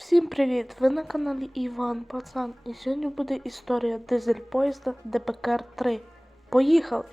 Всім привіт! Ви на каналі Іван Пацан і сьогодні буде історія дизель поїзда ДПКР 3. Поїхали!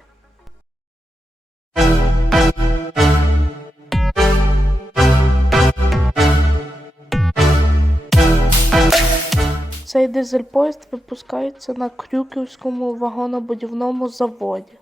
Цей дизель поїзд випускається на Крюківському вагонобудівному заводі.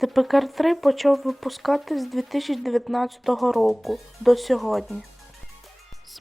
ДПКР 3 почав випускати з 2019 року до сьогодні.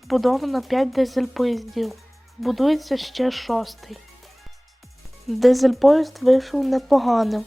Збудовано 5 дизель поїздів. Будується ще шостий. Дизель поїзд вийшов непоганим,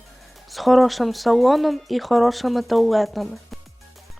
з хорошим салоном і хорошими туалетами.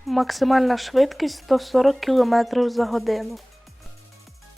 Максимальна швидкість 140 км за годину.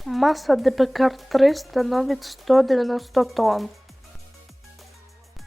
Маса ДПКР 3 становить 190 тонн.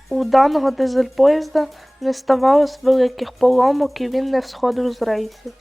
У даного дизель поїзда не ставалось великих поломок і він не сходив з рейсів.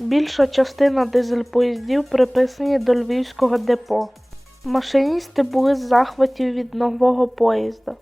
Більша частина дизель поїздів приписані до львівського депо. Машиністи були з захватів від нового поїзда.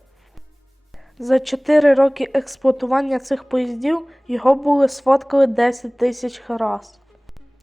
За 4 роки експлуатування цих поїздів його були сфоткали 10 тисяч раз.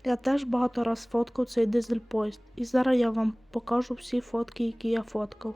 Я теж багато раз фоткав цей дизель поїзд, і зараз я вам покажу всі фотки, які я фоткав.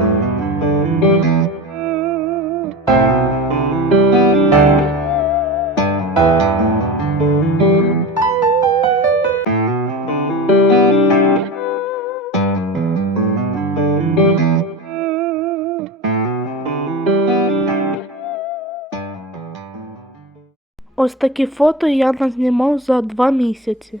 Ось такі фото я назнімав за два місяці.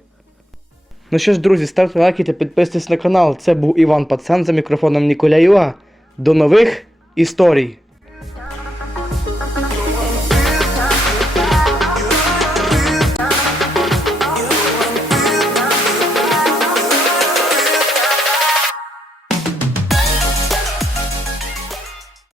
Ну що ж, друзі, ставте лайки та підписуйтесь на канал. Це був Іван Пацан за мікрофоном Ніколя Юга. До нових історій!